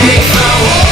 Take my